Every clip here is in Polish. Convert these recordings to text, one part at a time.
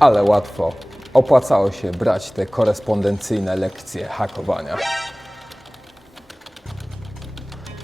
Ale łatwo. Opłacało się brać te korespondencyjne lekcje hakowania.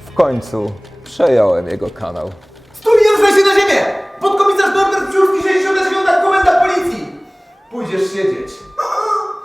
W końcu przejąłem jego kanał. Stój, ruszaj się na ziemię! Podkomisarz Norbert Pciurski, 69. Komenda Policji! Pójdziesz siedzieć.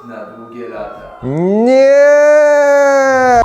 Na długie lata. Nie!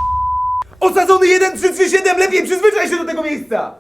Osadzony 1337, lepiej przyzwyczaj się do tego miejsca!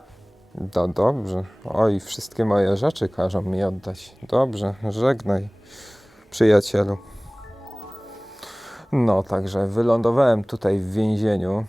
No dobrze. Oj, wszystkie moje rzeczy każą mi oddać. Dobrze, żegnaj, przyjacielu. No, także wylądowałem tutaj w więzieniu.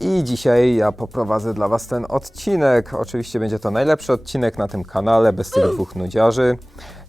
I dzisiaj ja poprowadzę dla Was ten odcinek. Oczywiście będzie to najlepszy odcinek na tym kanale, bez tych dwóch nudziarzy.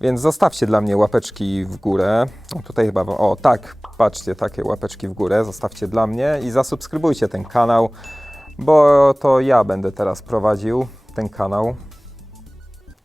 Więc zostawcie dla mnie łapeczki w górę. O, tutaj chyba, o tak, patrzcie, takie łapeczki w górę. Zostawcie dla mnie i zasubskrybujcie ten kanał, bo to ja będę teraz prowadził ten kanał,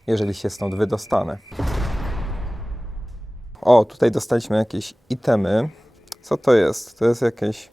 jeżeli się stąd wydostanę. O, tutaj dostaliśmy jakieś itemy. Co to jest? To jest jakieś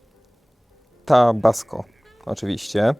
Tabasco, oczywiście.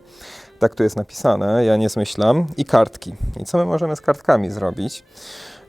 Tak tu jest napisane, ja nie zmyślam. I kartki. I co my możemy z kartkami zrobić?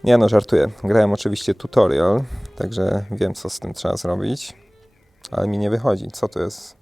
Nie no, żartuję. Grałem oczywiście tutorial, także wiem, co z tym trzeba zrobić. Ale mi nie wychodzi. Co to jest?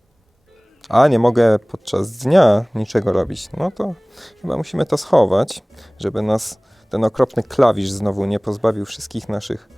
A, nie mogę podczas dnia niczego robić. No to chyba musimy to schować, żeby nas ten okropny klawisz znowu nie pozbawił wszystkich naszych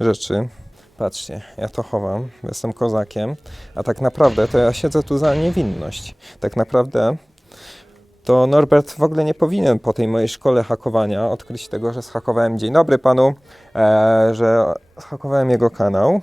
rzeczy. Patrzcie, ja to chowam, jestem kozakiem, a tak naprawdę to ja siedzę tu za niewinność. Tak naprawdę to Norbert w ogóle nie powinien po tej mojej szkole hakowania odkryć tego, że zhakowałem dzień dobry panu, e, że zhakowałem jego kanał.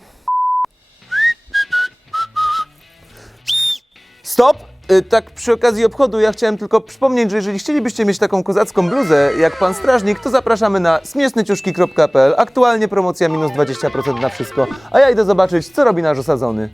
Stop! Y, Tak przy okazji obchodu ja chciałem tylko przypomnieć, że jeżeli chcielibyście mieć taką kozacką bluzę jak pan strażnik, to zapraszamy na śmiesznyciuszki.pl. Aktualnie promocja minus 20% na wszystko, a ja idę zobaczyć, co robi nasz osadzony.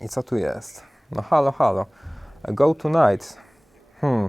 I co tu jest? No halo, halo. Go tonight. Hmm.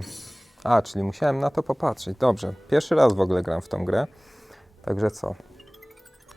A, czyli musiałem na to popatrzeć. Dobrze. Pierwszy raz w ogóle gram w tą grę. Także co?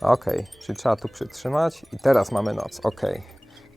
Okej, czyli trzeba tu przytrzymać i teraz mamy noc. Okej.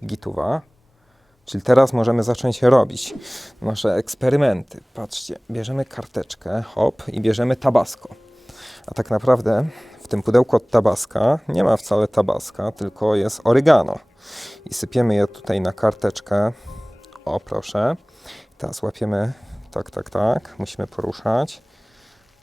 Gituwa. Czyli teraz możemy zacząć robić nasze eksperymenty. Patrzcie, bierzemy karteczkę, hop, i bierzemy tabasco. A tak naprawdę w tym pudełku od tabaska nie ma wcale tabaska, tylko jest oregano. I sypiemy je tutaj na karteczkę. O, proszę. Teraz łapiemy, tak, tak, tak. Musimy poruszać.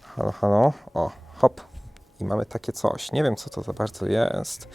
Halo, halo. O, hop. I mamy takie coś. Nie wiem, co to za bardzo jest,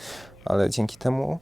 ale dzięki temu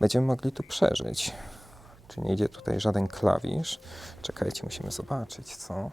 będziemy mogli tu przeżyć. Czy nie idzie tutaj żaden klawisz? Czekajcie, musimy zobaczyć, co.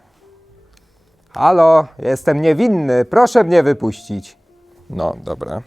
Halo, jestem niewinny, proszę mnie wypuścić. No, dobra.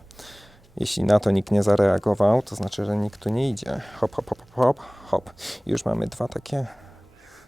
Jeśli na to nikt nie zareagował, to znaczy, że nikt tu nie idzie. Hop, hop, hop, hop, hop, już mamy dwa takie,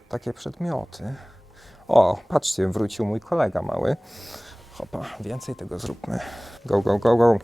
takie przedmioty. O, patrzcie, wrócił mój kolega mały. Hopa, więcej tego zróbmy. Go, go, go, go.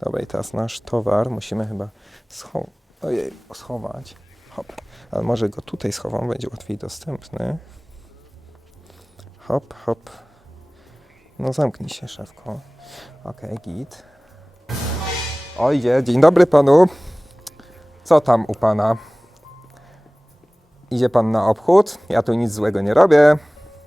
Dobra, i teraz nasz towar musimy chyba scho- Ojej, schować. Hop. Ale może go tutaj schowam, będzie łatwiej dostępny. Hop, hop. No zamknij się, szefko. Okej, git. O, idzie. Dzień dobry panu. Co tam u pana? Idzie pan na obchód? Ja tu nic złego nie robię.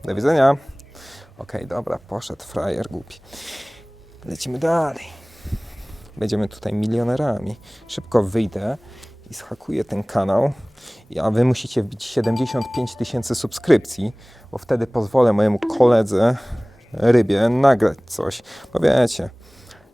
Do widzenia. Okej, dobra, poszedł frajer głupi. Lecimy dalej. Będziemy tutaj milionerami. Szybko wyjdę i schakuję ten kanał. A wy musicie wbić 75 tysięcy subskrypcji, bo wtedy pozwolę mojemu koledze rybie nagrać coś. Bo wiecie,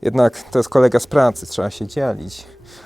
jednak to jest kolega z pracy, trzeba się dzielić.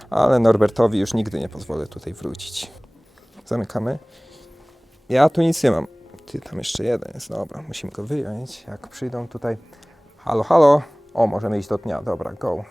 Ale Norbertowi już nigdy nie pozwolę tutaj wrócić. Zamykamy. Ja tu nic nie mam. Ty tam jeszcze jeden jest, dobra. Musimy go wyjąć. Jak przyjdą tutaj. Halo, halo. O, możemy iść do dnia. Dobra, go.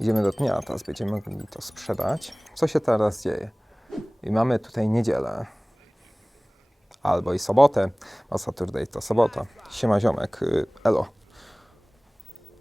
Idziemy do dnia, teraz będziemy mogli to sprzedać. Co się teraz dzieje? I mamy tutaj niedzielę. Albo i sobotę. A Saturday to sobota. Siema ziomek. y, Elo.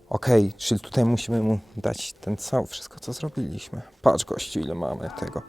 Okej, czyli tutaj musimy mu dać ten cały, wszystko co zrobiliśmy. Patrz gościu, ile mamy tego.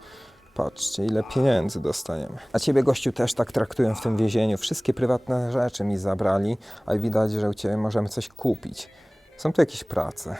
Patrzcie, ile pieniędzy dostaniemy. A ciebie gościu też tak traktują w tym więzieniu. Wszystkie prywatne rzeczy mi zabrali, ale widać, że u ciebie możemy coś kupić. Są tu jakieś prace.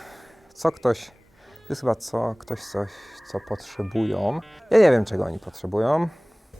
Co ktoś, to jest chyba co, ktoś coś, co potrzebują. Ja nie wiem, czego oni potrzebują,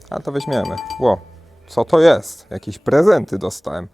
ale to weźmiemy. Ło, co to jest? Jakieś prezenty dostałem.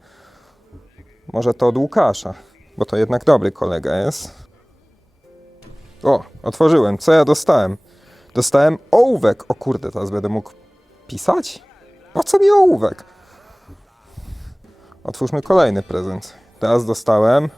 Może to od Łukasza, bo to jednak dobry kolega jest. O, otworzyłem. Co ja dostałem? Dostałem ołówek. O kurde, teraz będę mógł pisać? Po co mi ołówek? Otwórzmy kolejny prezent. Teraz dostałem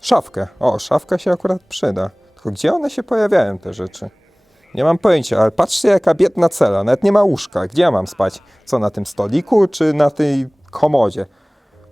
szafkę. O, szafka się akurat przyda. Tylko gdzie one się pojawiają, te rzeczy? Nie mam pojęcia, ale patrzcie jaka biedna cela. Nawet nie ma łóżka. Gdzie ja mam spać? Co, na tym stoliku czy na tej komodzie?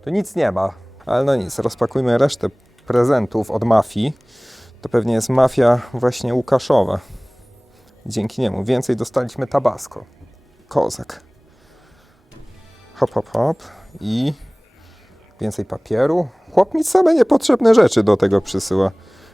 Tu nic nie ma. Ale no nic, rozpakujmy resztę prezentów od mafii. To pewnie jest mafia właśnie Łukaszowa. Dzięki niemu więcej dostaliśmy tabasco. Kozak. Hop, hop, hop. I więcej papieru. Chłop mi same niepotrzebne rzeczy do tego przysyła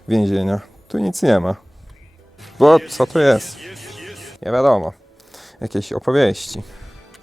więzienia. Tu nic nie ma. Bo co to jest? Nie wiadomo. Jakieś opowieści.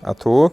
A tu?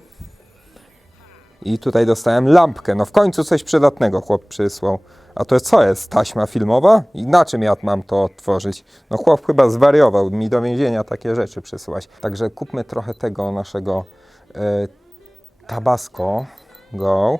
I tutaj dostałem lampkę. No w końcu coś przydatnego chłop przysłał. A to co jest? Taśma filmowa? I na czym ja mam to otworzyć? No chłop chyba zwariował. Mi do więzienia takie rzeczy przysyłać. Także kupmy trochę tego naszego e, Tabasco Go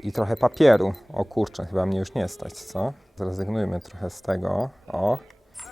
i trochę papieru. O kurczę, chyba mnie już nie stać, co? Zrezygnujmy trochę z tego. O.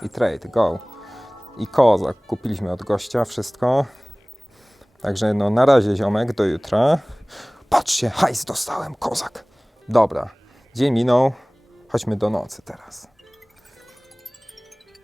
I trade, go. I kozak. Kupiliśmy od gościa wszystko. Także no na razie ziomek, do jutra. Patrzcie, hajs dostałem, kozak. Dobra, dzień minął. Chodźmy do nocy teraz.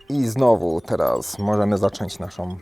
I znowu teraz możemy zacząć naszą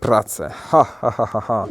pracę. Ha, ha, ha, ha, ha.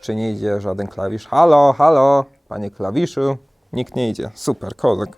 Czy nie idzie żaden klawisz? Halo, halo, panie klawiszu. Nikt nie idzie. Super, kozak.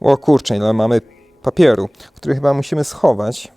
O kurczę, ile mamy papieru, który chyba musimy schować.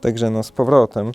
Także no z powrotem.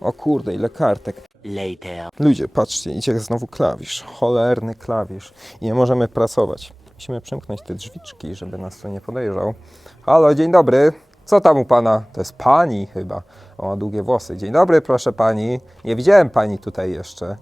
O kurde, ile kartek. Later. Ludzie, patrzcie, idzie znowu klawisz. Cholerny klawisz. I nie możemy pracować. Musimy przymknąć te drzwiczki, żeby nas tu nie podejrzał. Halo, dzień dobry. Co tam u pana? To jest pani chyba. O, ma długie włosy. Dzień dobry, proszę pani. Nie widziałem pani tutaj jeszcze.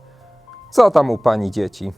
Co tam u pani dzieci?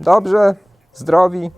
Dobrze? Zdrowi?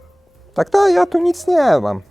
Tak, tak, ja tu nic nie mam.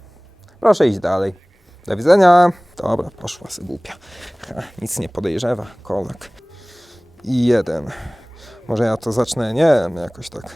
Proszę iść dalej. Do widzenia. Dobra, poszła sobie głupia. Ha, nic nie podejrzewa, kolek. I jeden. Może ja to zacznę, nie wiem, jakoś tak.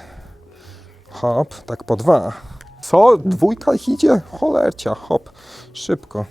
Hop, tak po dwa. Co? Dwójka idzie? Cholercia, hop. Szybko.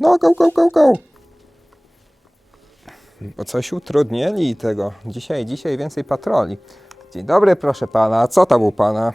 No, go, go, go, go. Bo coś utrudnili tego. Dzisiaj, dzisiaj więcej patroli. Dzień dobry, proszę pana. Co tam u pana?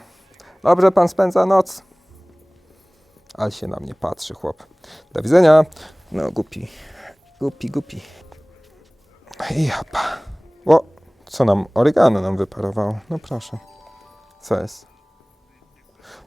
Dobrze pan spędza noc? Ale się na mnie patrzy, chłop. Do widzenia. No, głupi. Głupi, głupi. Japa. O, co nam? Oregano nam wyparowało. No proszę. Co jest?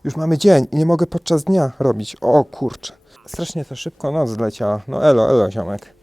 Już mamy dzień i nie mogę podczas dnia robić. O kurczę. Strasznie to szybko noc zleciała. No elo, elo, ziomek.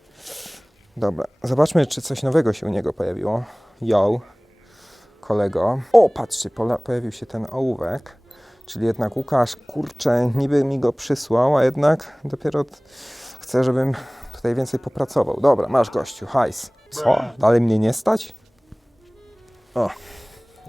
Dobra, zobaczmy, czy coś nowego się u niego pojawiło. Yo, kolego. O, patrzcie, pojawił się ten ołówek. Czyli jednak Łukasz, kurczę, niby mi go przysłał, a jednak dopiero chce, żebym tutaj więcej popracował. Dobra, masz gościu, hajs. Co? Dalej mnie nie stać? O,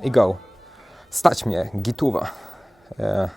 i go. Stać mnie, gituwa. E,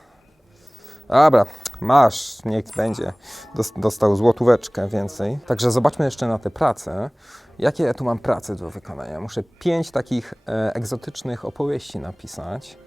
dobra, masz, niech będzie. Dos- Dostał złotóweczkę więcej. Także zobaczmy jeszcze na te prace. Jakie ja tu mam prace do wykonania? Muszę pięć takich e, egzotycznych opowieści napisać.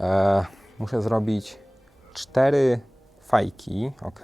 E, muszę zrobić cztery fajki, ok.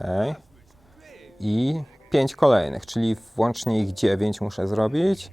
I pięć kolejnych, czyli włącznie ich dziewięć muszę zrobić.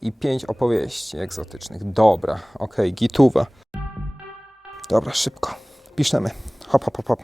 I pięć opowieści egzotycznych. Dobra, ok, gituwa. Dobra, szybko. Piszemy. Hop, hop, hop, hop.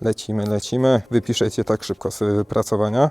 Lecimy, lecimy. Wypiszecie tak szybko sobie wypracowania.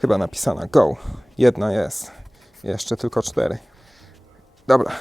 Chyba napisana. Go. Jedna jest. Jeszcze tylko cztery. Dobra.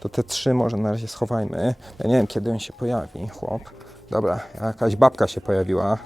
To te trzy może na razie schowajmy. Ja nie wiem, kiedy on się pojawi, chłop. Dobra, jakaś babka się pojawiła.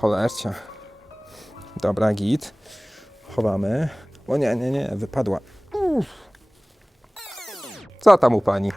Cholercia. Dobra, git. Chowamy. O nie, nie, nie, wypadła. Uff. Co tam u pani?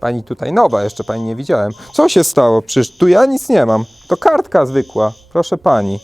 Pani tutaj nowa, jeszcze pani nie widziałem. Co się stało? Przecież tu ja nic nie mam. To kartka zwykła, proszę pani.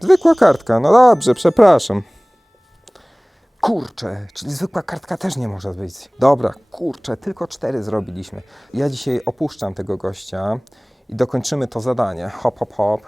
Zwykła kartka, no dobrze, przepraszam. Kurczę, czyli zwykła kartka też nie może być. Dobra, kurczę, tylko cztery zrobiliśmy. Ja dzisiaj opuszczam tego gościa i dokończymy to zadanie. Hop, hop, hop.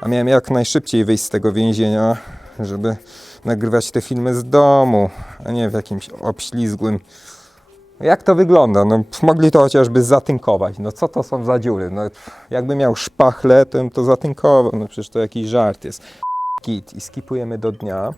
A miałem jak najszybciej wyjść z tego więzienia, żeby nagrywać te filmy z domu, a nie w jakimś obślizgłym Jak to wygląda? No, mogli to chociażby zatynkować. No co to są za dziury? No, jakby miał szpachlę, to bym to zatynkował. No przecież to jakiś żart jest. Git i skipujemy do dnia.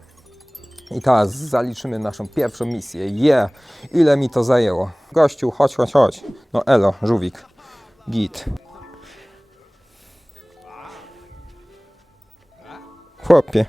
I teraz zaliczymy naszą pierwszą misję. Je, yeah. ile mi to zajęło? Gościu, chodź, chodź, chodź. No elo, żółwik. Git. Chłopie,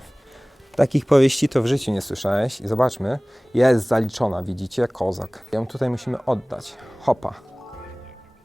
takich powieści to w życiu nie słyszałeś. I zobaczmy, jest zaliczona, widzicie? Kozak. Ją tutaj musimy oddać. Hopa.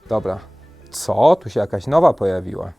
Dobra. Co? Tu się jakaś nowa pojawiła.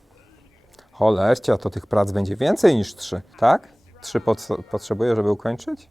Cholercia, to tych prac będzie więcej niż trzy, tak? Trzy pot potrzebuję, żeby ukończyć?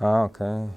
A, okej.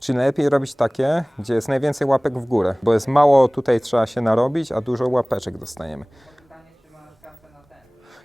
Czyli najlepiej robić takie, gdzie jest najwięcej łapek w górę, bo jest mało, tutaj trzeba się narobić, a dużo łapeczek dostaniemy.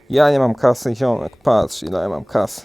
Ja nie mam kasy, ziomek, patrz ile ja mam kasy.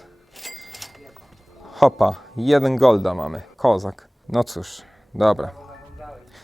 Hopa, jeden golda mamy, kozak. No cóż, dobra.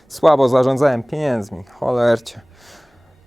Słabo zarządzałem pieniędzmi, cholercie.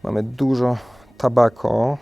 Mamy dużo tabako,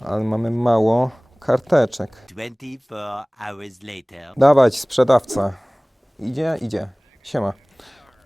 ale mamy mało karteczek. 24 hours later. Dawać, sprzedawca. Idzie, idzie. Siema.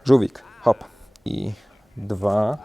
Żółwik, hop. I dwa.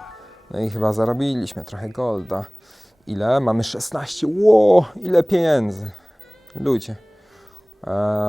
No i chyba zarobiliśmy trochę golda. Ile? Mamy 16. Ło, ile pieniędzy. Ludzie.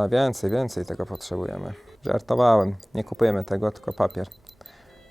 Więcej, więcej tego potrzebujemy. Żartowałem. Nie kupujemy tego, tylko papier.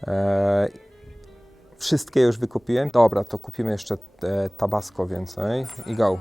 E, wszystkie już wykupiłem. Dobra, to kupimy jeszcze e, tabasco więcej. I go.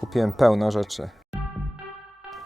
Kupiłem pełno rzeczy.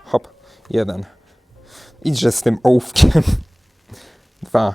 Hop, jeden. Idźże z tym ołówkiem. Dwa.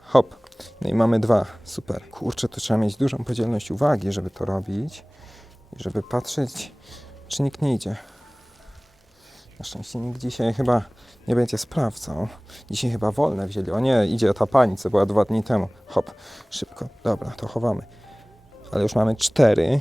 Hop. No i mamy dwa. Super. Kurczę, to trzeba mieć dużą podzielność uwagi, żeby to robić. I żeby patrzeć, czy nikt nie idzie. Na szczęście nikt dzisiaj chyba nie będzie sprawdzał. Dzisiaj chyba wolne wzięli. O nie, idzie ta pani, co była dwa dni temu. Hop, szybko. Dobra, to chowamy. Ale już mamy cztery.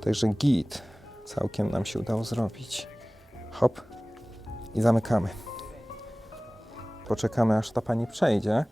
Także git. Całkiem nam się udało zrobić. Hop. I zamykamy. Poczekamy, aż ta pani przejdzie.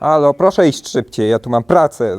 Halo, proszę iść szybciej, ja tu mam pracę.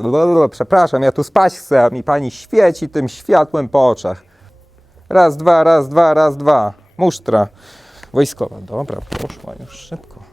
Przepraszam, ja tu spać chcę, a mi pani świeci tym światłem po oczach. Raz, dwa, raz, dwa, raz, dwa. Musztra. Wojskowa. Dobra, poszła już szybko.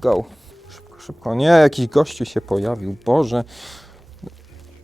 Go. Szybko, szybko. Nie, jakiś gościu się pojawił. Boże.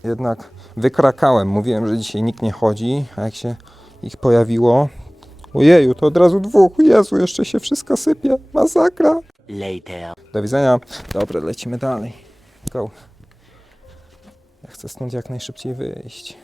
Jednak wykrakałem. Mówiłem, że dzisiaj nikt nie chodzi, a jak się ich pojawiło, Ojeju, to od razu dwóch. Jezu, jeszcze się wszystko sypie. Masakra. Later. Do widzenia. Dobra, lecimy dalej. Go. Ja chcę stąd jak najszybciej wyjść.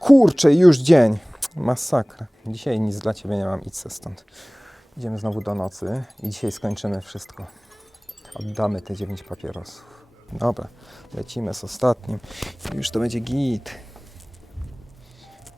Kurczę, już dzień. Masakra. Dzisiaj nic dla Ciebie nie mam, idź stąd. Idziemy znowu do nocy i dzisiaj skończymy wszystko. Oddamy te dziewięć papierosów. Dobra, lecimy z ostatnim. Już to będzie git.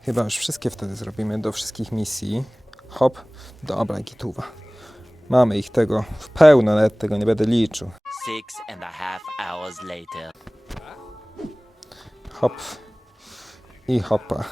Chyba już wszystkie wtedy zrobimy do wszystkich misji. Hop, dobra, gituwa. Mamy ich tego w pełno, nawet tego nie będę liczył. Six and a half hours later. Hop i hopa.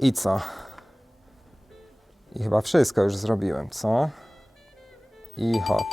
I co? I chyba wszystko już zrobiłem, co? I hop.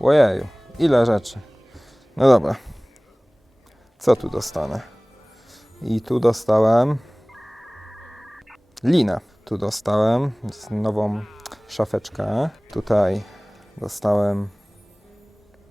Ojeju, ile rzeczy. No dobra. Co tu dostanę? I tu dostałem linę. Tu dostałem nową szafeczkę. Tutaj dostałem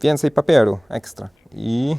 więcej papieru ekstra. I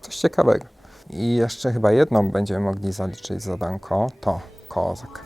coś ciekawego. I jeszcze chyba jedną będziemy mogli zaliczyć zadanko. To kozak.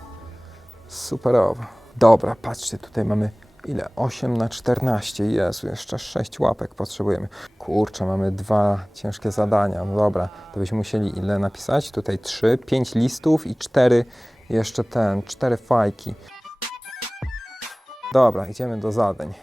Superowo. Dobra, patrzcie, tutaj mamy ile? 8 na 14. Jezu, jeszcze 6 łapek potrzebujemy. Kurczę, mamy dwa ciężkie zadania. No dobra, to byśmy musieli ile napisać? Tutaj 3, 5 listów i 4 jeszcze ten, 4 fajki. Dobra, idziemy do zadań.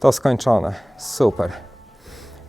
To skończone. Super.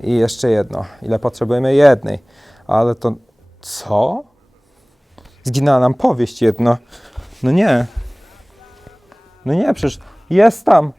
I jeszcze jedno. Ile potrzebujemy? Jednej. Ale to... Co? Zginęła nam powieść jedno. No nie. No nie, przecież jest tam.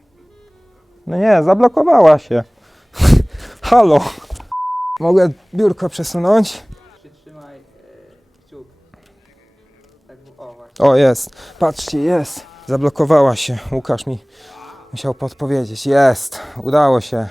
No nie, zablokowała się. Halo. Mogę biurko przesunąć? Przytrzymaj e, kciuk. Tak, o właśnie. O, jest. Patrzcie, jest. Zablokowała się. Łukasz mi musiał podpowiedzieć. Jest. Udało się.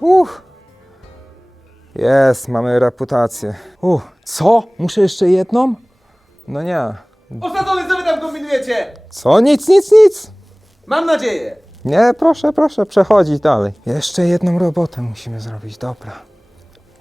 Uch. Jest, mamy reputację. Uch. Co? Muszę jeszcze jedną? No nie. Osadzony, co wy tam kombinujecie? Co? Nic, nic, nic. Mam nadzieję. Nie, proszę, proszę, przechodzić dalej. Jeszcze jedną robotę musimy zrobić, dobra.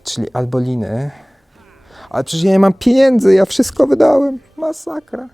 Czyli albo liny. Ale przecież ja nie mam pieniędzy, ja wszystko wydałem. Masakra.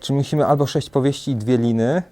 Czy musimy albo sześć powieści i dwie liny,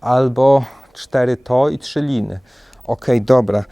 albo cztery to i trzy liny. Okej, dobra.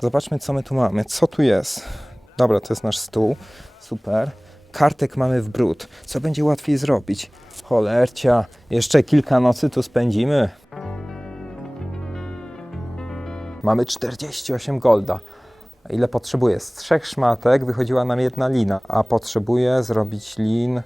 Zobaczmy, co my tu mamy. Co tu jest? Dobra, to jest nasz stół. Super. Kartek mamy w brud. Co będzie łatwiej zrobić? Cholercia. Jeszcze kilka nocy tu spędzimy. Mamy 48 golda. Ile potrzebuję? Z trzech szmatek wychodziła nam jedna lina, a potrzebuję zrobić lin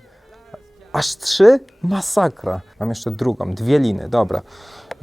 aż trzy? Masakra. Mam jeszcze drugą, dwie liny, dobra.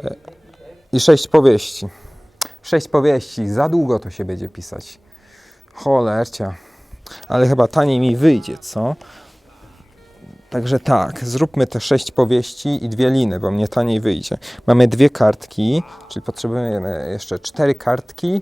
E, I sześć powieści. Sześć powieści, za długo to się będzie pisać. Cholercia. Ale chyba taniej mi wyjdzie, co? Także tak, zróbmy te sześć powieści i dwie liny, bo mnie taniej wyjdzie. Mamy dwie kartki, czyli potrzebujemy jeszcze cztery kartki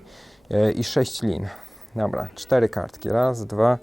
e, i sześć lin. Dobra, cztery kartki. Raz, dwa,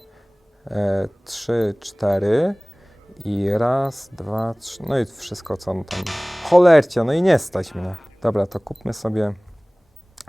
e, trzy, cztery. I raz, dwa, trzy. No i wszystko, co on tam. Cholercia, no i nie stać mnie. Dobra, to kupmy sobie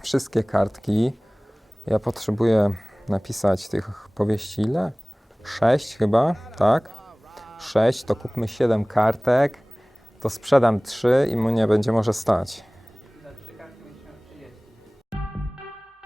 wszystkie kartki. Ja potrzebuję napisać tych powieści ile? Sześć chyba, tak? 6, to kupmy 7 kartek, to sprzedam 3 i mu nie będzie może stać.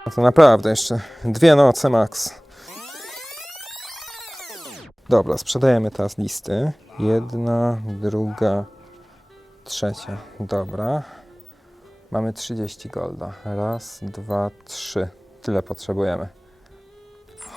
No to naprawdę jeszcze dwie noce max. Dobra, sprzedajemy teraz listy. Jedna, druga, trzecia. Dobra. Mamy 30 golda. Raz, dwa, trzy. Tyle potrzebujemy.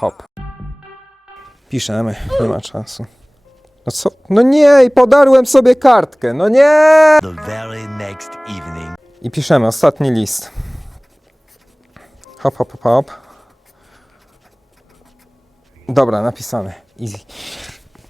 Hop. Piszemy, nie ma czasu. No co? No nie, i podarłem sobie kartkę. No nie! The very next evening. I piszemy ostatni list. Hop, hop, hop, hop. Dobra, napisane. Easy.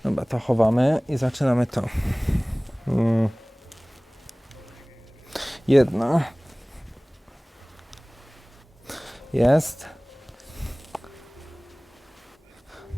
Dobra, to chowamy i zaczynamy to. Mm. Jedno. Jest.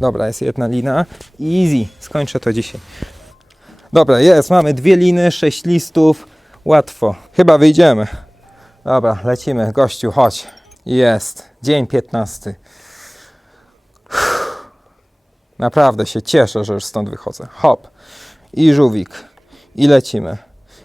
Dobra, jest jedna lina. Easy. Skończę to dzisiaj. Dobra, jest. Mamy dwie liny, sześć listów. Łatwo. Chyba wyjdziemy. Dobra, lecimy. Gościu, chodź. Jest. Dzień 15. Uff. Naprawdę się cieszę, że już stąd wychodzę. Hop. I żółwik. I lecimy.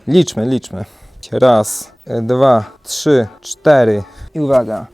Liczmy, liczmy. Raz, dwa, trzy, cztery. I uwaga.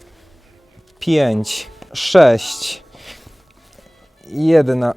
Pięć, sześć. Jedna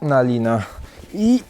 na lina. I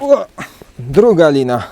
o, druga lina.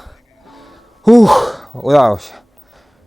Uff, udało się.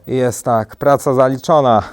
Jest tak, praca zaliczona.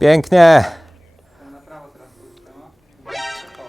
Pięknie.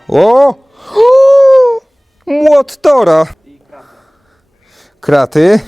O! o! Młot Tora. Kraty.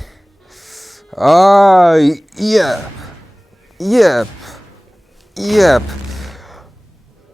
Aj, jeb. Jeb. Jeb.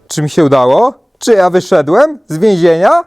Czy mi się udało? Czy ja wyszedłem z więzienia?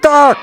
Tak!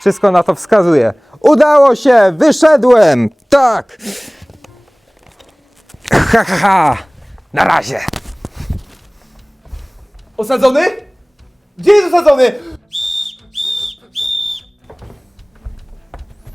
Wszystko na to wskazuje. Udało się! Wyszedłem! Tak! Ha, ha, ha! Na razie! Osadzony? Gdzie jest osadzony?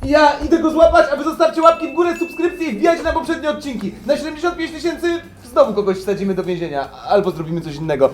Ja idę go złapać, a wy zostawcie łapki w górę, subskrypcje i wbijajcie na poprzednie odcinki. Na 75 tysięcy znowu kogoś wsadzimy do więzienia, albo zrobimy coś innego.